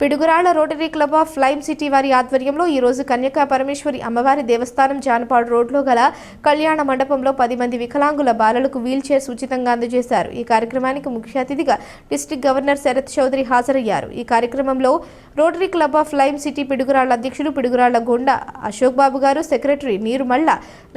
Piduguralla Rotary Club of Flame City వారి ఆధ్వర్యంలో ఈరోజు కన్యకా పరమేశ్వరి అమ్మవారి దేవస్థానం జానపాడు రోడ్లో గల కళ్యాణ మండపంలో పది మంది వికలాంగుల బాలలకు వీల్ చైర్స్ ఉచితంగా అందజేశారు. ఈ కార్యక్రమానికి ముఖ్య అతిథిగా డిస్టిక్ గవర్నర్ శరత్ చౌదరి హాజరయ్యారు. ఈ కార్యక్రమంలో Rotary Club of Flame City Piduguralla అధ్యక్షుడు పిడుగురాళ్ళ గొండ అశోక్ బాబు గారు సెక్రటరీ నీరుమల్ల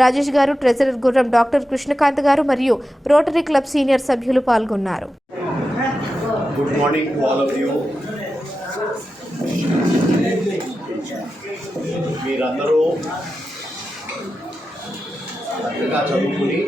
రాజేష్ గారు ట్రెజరర్ గుర్రం డాక్టర్ కృష్ణకాంత్ గారు మరియు రోటరీ క్లబ్ సీనియర్ సభ్యులు పాల్గొన్నారు. Good morning to all of you మీరందరూ చక్కగా చదువుకుని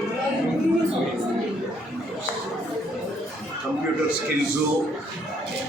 కంప్యూటర్ స్కిల్స్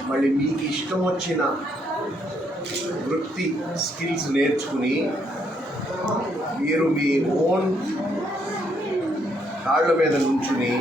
మళ్ళీ మీకు ఇష్టం వచ్చిన వృత్తి స్కిల్స్ నేర్చుకుని మీరు మీ ఓన్ కాళ్ళ మీద నుంచుని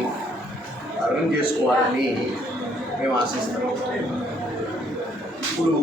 అర్థం చేసుకోవాలని మేము ఆశిస్తాం ఇప్పుడు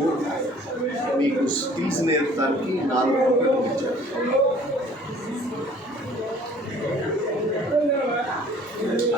మీకు స్కిల్స్ నేర్పడానికి నాలుగు కంప్యూటర్లు ఇచ్చారు.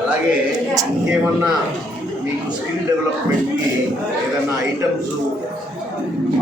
అలాగే ఇంకేమన్నా మీకు స్కిల్ డెవలప్మెంట్కి ఏదన్నా ఐటమ్స్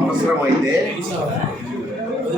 అవసరమైతే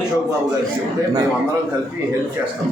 అశోక్ బాబు గారికి చెప్తే మేము అందరం కలిపి హెల్ప్ చేస్తాం.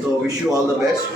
So wish you all the best.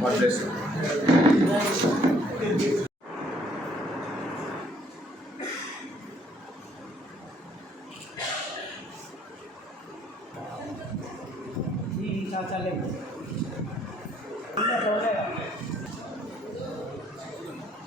God bless you. जी साथ चलेगा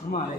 हमारे